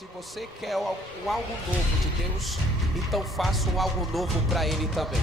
Se você quer um algo novo de Deus, então faça um algo novo para Ele também.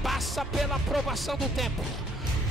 Passa pela aprovação do tempo.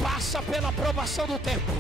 Passa pela aprovação do tempo.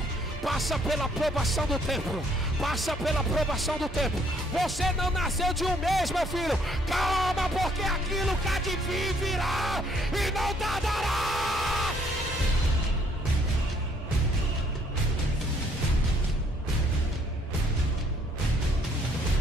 Passa pela aprovação do tempo. Passa pela aprovação do tempo. Você não nasceu de um mês, meu filho. Calma, porque aquilo há de vir virá e não tardará.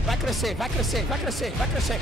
Vai crescer, vai crescer, vai crescer, vai crescer.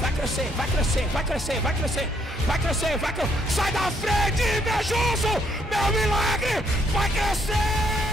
Vai crescer, vai crescer, vai crescer, vai crescer, vai crescer, vai crescer. Sai da frente, invejoso! Meu milagre vai crescer!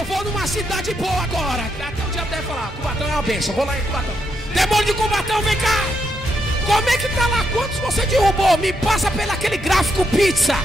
Eu vou numa cidade boa agora. Até o dia até falar, Cubatão é uma benção. Vou lá em Cubatão. Demônio de Cubatão, vem cá! Como é que tá lá? Quantos você derrubou? Me passa pelo aquele gráfico pizza.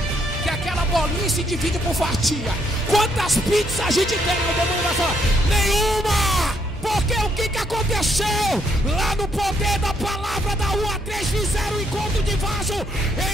Que aquela bolinha se divide por fatia. Quantas pizzas a gente tem? O demônio vai falar, nenhuma! Porque o que, que aconteceu? Lá no poder da palavra da rua 3 fizeram o encontro de vaso.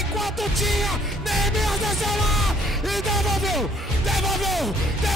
Enquanto tinha, Neemias desceu lá e devolveu, devolveu, devolveu.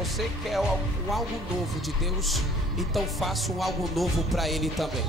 Você quer um algo novo de Deus, então faça um algo novo para Ele também.